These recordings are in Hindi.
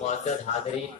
मोअज़्ज़ज़ हाज़रीन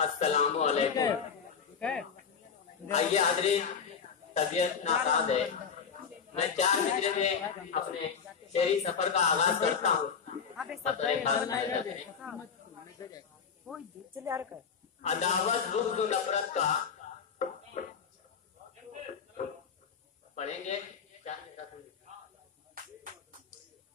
अस्सलाम वालेकुम आइए हाज़रीन तबीयत नासाज है। मैं चार मिनट में अपने शहरी सफ़र का आगाज़ करता हूँ। अदावत बुग्ज नफरत का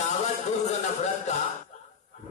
अदावत बुग्ज नफरत का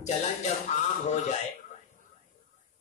चलन जब आम हो जाए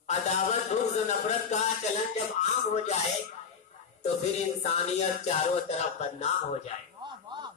अदावत बुग्ज नफरत का चलन जब आम हो जाए तो फिर इंसानियत चारों तरफ़ बदनाम हो जाए।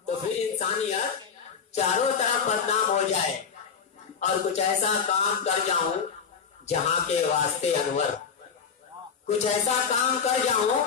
तो फिर इंसानियत चारों तरफ़ बदनाम हो जाए। और कुछ ऐसा काम कर जाऊँ जहाँ के वास्ते अनवर। कुछ ऐसा काम कर जाऊँ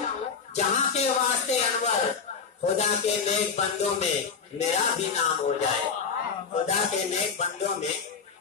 जहाँ के वास्ते अनवर। खुदा के नेक बंदों में मेरा भी नाम हो जाए। खुदा के नेक बंदों में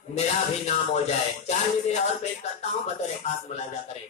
मेरा भी नाम हो जाए। चार मिनट और पेश करता हूँ, बतौर खास मुलाजा करें।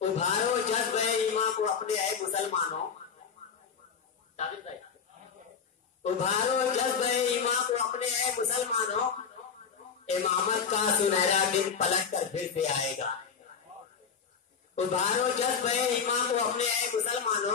उभारो जज्ब ईमा को अपने आए मुसलमानों। उभारो जज्ब ईमा को अपने आए मुसलमानों। इमामत का सुनहरा दिन पलट कर फिर से आएगा। उभारो जज्ब ईमा को अपने आए मुसलमानों।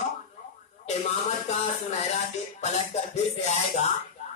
इमामत का सुनहरा दिन पलट कर फिर से आएगा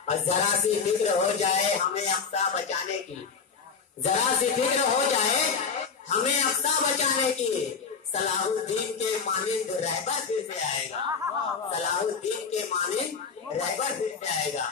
और जरा सी फ़िक्र हो जाए हमें अफ्सा बचाने की। जरा सी फ़िक्र हो जाए हमें अफ्सा बचाने की। सलाहुद्दीन के मानिंद रहबर फिर से आएगा। सलाहुद्दीन के मानिंद रहबर फिर से आएगा।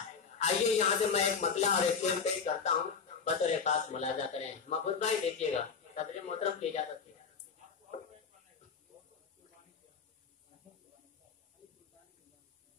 आइए यहाँ से मैं एक मतला और एक करता हूँ। बतौर खास मुलाजा करें। महबूद भाई देखिएगा। सदर मोहतरम की इजाज़त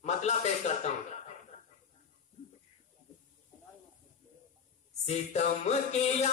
है मतला पेश करता हूँ। सितम किया,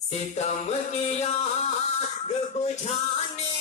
सितम की आग बुझाने,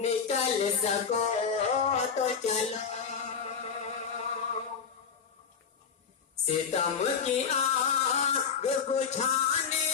निकल सको तो चलो। सितम की आग बुझाने,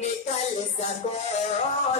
निकल सको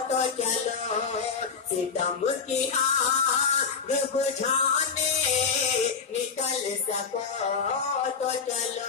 तो चलो। सितम की आग बुझाने निकल सको तो चलो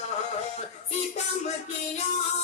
सितम की आग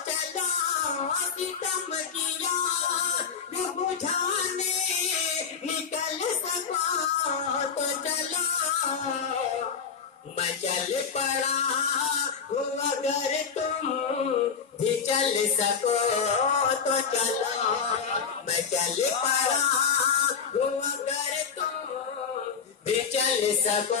सको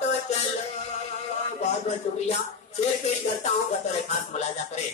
तो चलो बहुत बहुत शुक्रिया शेर पेश करता हूँ बतौर खास मुलाजा करें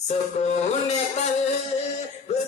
सुकून कल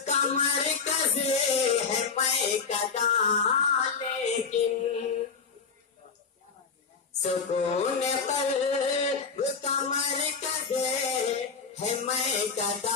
कमर कसे है मैं कदा लेकिन सुकून पर कमर कसे है मैं कदा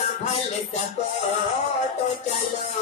संभल सको तो चलो।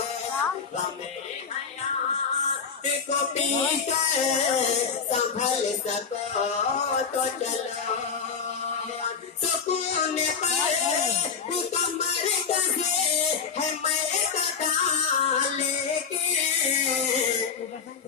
को पी संभल सको तो चलो। सुकून पर कमर कहे है मैं तो कथा लेके।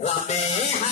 हमें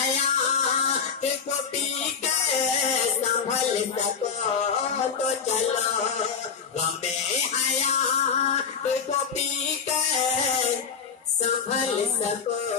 पी कर संभल सको।